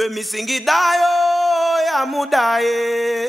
When me sing it, die, oh, I'm die,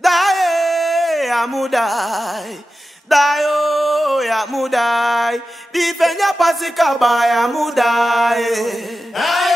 die, I'm die, die, oh, I'm die. Defend your passy, I'm die, die.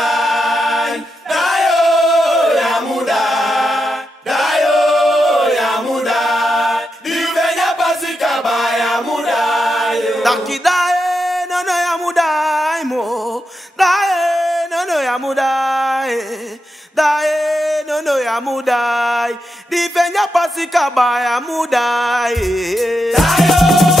ya die, die, no no ya mudai divenya pasika ba ya die, dae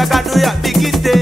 chakadu ya bigite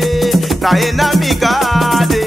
na enamigade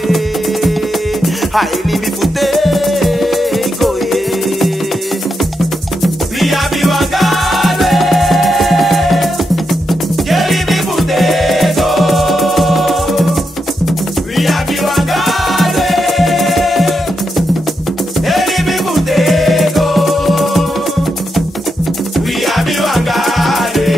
hai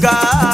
God.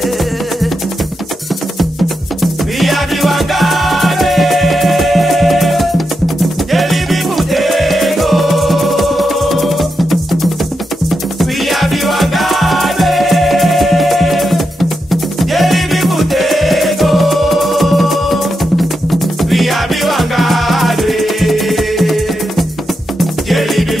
Kelly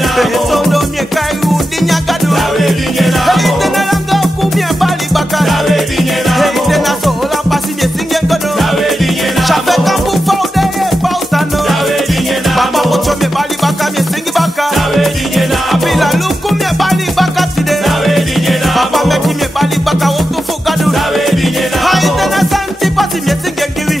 Kasimye singekiri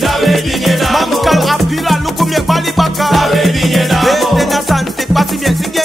Mamukal apila lukumye balibaka Tena sante kasimye singekiri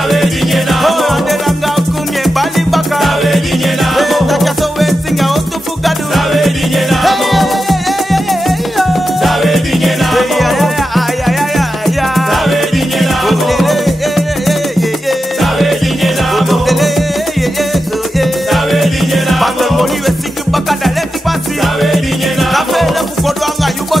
kafele kukodwa ngayuko